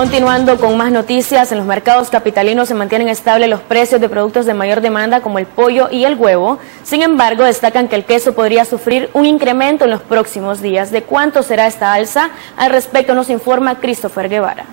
Continuando con más noticias, en los mercados capitalinos se mantienen estables los precios de productos de mayor demanda como el pollo y el huevo. Sin embargo, destacan que el queso podría sufrir un incremento en los próximos días. ¿De cuánto será esta alza? Al respecto nos informa Christopher Guevara.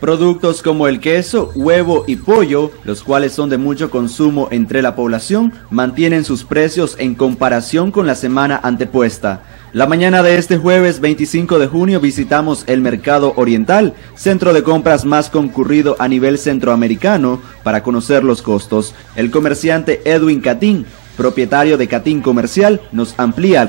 Productos como el queso, huevo y pollo, los cuales son de mucho consumo entre la población, mantienen sus precios en comparación con la semana antepuesta. La mañana de este jueves 25 de junio visitamos el Mercado Oriental, centro de compras más concurrido a nivel centroamericano, para conocer los costos. El comerciante Edwin Catín, propietario de Catín Comercial, nos amplía al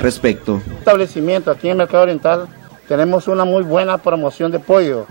respecto. Establecimiento aquí en el Mercado Oriental tenemos una muy buena promoción de pollo.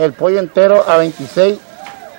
El pollo entero a 26,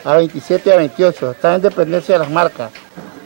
a 27 a 28, está en dependencia de las marcas.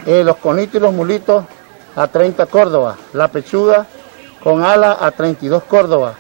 Eh, los conitos y los mulitos a 30 Córdoba, la pechuga con ala a 32 Córdoba.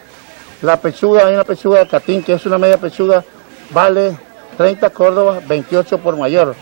La pechuga, hay una pechuga de Catín, que es una media pechuga, vale 30 Córdoba, 28 por mayor.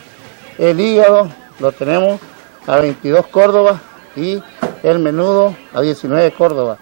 El hígado lo tenemos a 22 Córdoba y el menudo a 19 Córdoba.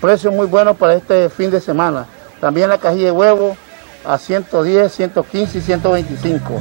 Precio muy bueno para este fin de semana. También la cajilla de huevo a 110, 115 y 125.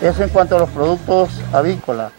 Eso en cuanto a los productos avícolas.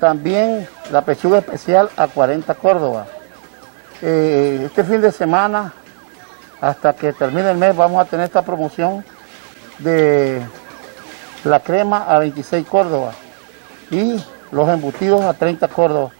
También la pechuga especial a 40 Córdoba. Eh, este fin de semana, hasta que termine el mes, vamos a tener esta promoción de la crema a 26 Córdoba y los embutidos a 30 Córdoba,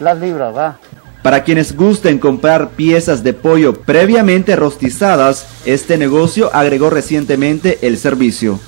las libras, va. Para quienes gusten comprar piezas de pollo previamente rostizadas, este negocio agregó recientemente el servicio.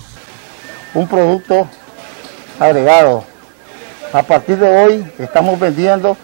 Un producto agregado. A partir de hoy estamos vendiendo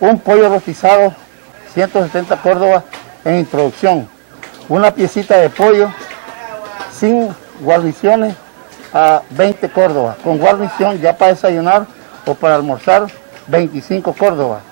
un pollo rostizado 170 Córdoba en introducción. Una piecita de pollo sin guarniciones a 20 Córdoba. Con guarnición ya para desayunar o para almorzar 25 Córdoba.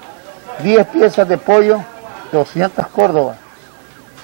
10 piezas de pollo 200 Córdoba.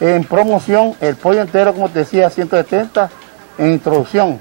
En promoción el pollo entero como te decía 170 en introducción.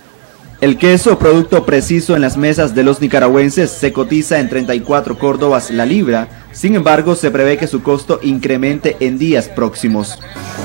El queso, producto preciso en las mesas de los nicaragüenses, se cotiza en 34 córdobas la libra. Sin embargo, se prevé que su costo incremente en días próximos.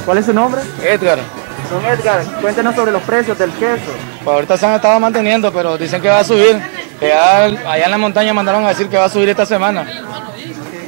¿Cuál es su nombre? Edgar. Don Edgar, cuéntenos sobre los precios del queso. Pues ahorita se han estado manteniendo, pero dicen que va a subir. Que allá en la montaña mandaron a decir que va a subir esta semana.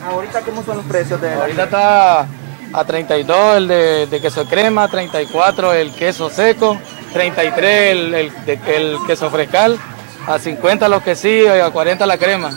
¿Ahorita cómo son los precios de Ahorita está a 32 el de, de queso crema, 34 el queso seco 33 el, el, queso frescal, a 50 los quesillos y a 40 la crema.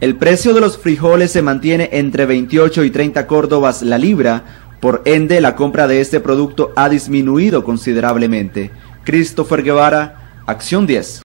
El precio de los frijoles se mantiene entre 28 y 30 córdobas la libra, por ende la compra de este producto ha disminuido considerablemente. Christopher Guevara, Acción 10.